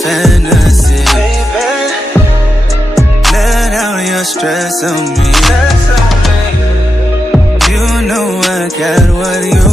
fantasy. Let out your stress on me. You know I got what you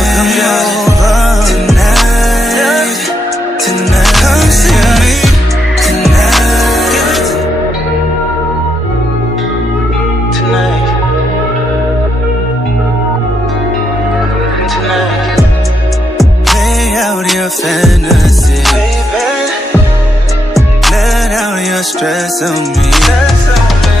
stress on me.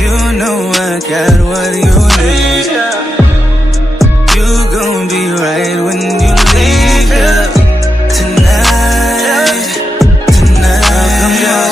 You know I got what you need. You gon' be right when you leave. Yeah. Tonight, tonight,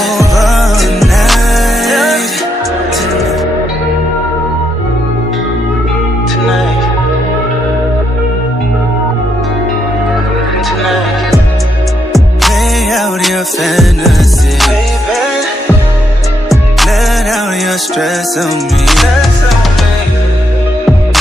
stress on me.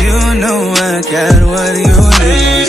You know I got what you need.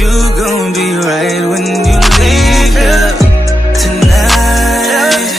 You gon' be right when you leave. Yeah. Tonight,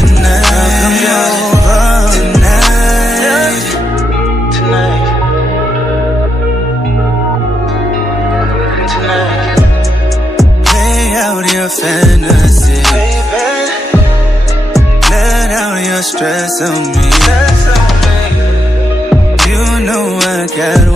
tonight, over. Tonight, tonight. Play out your fantasy. stress on me. You know I got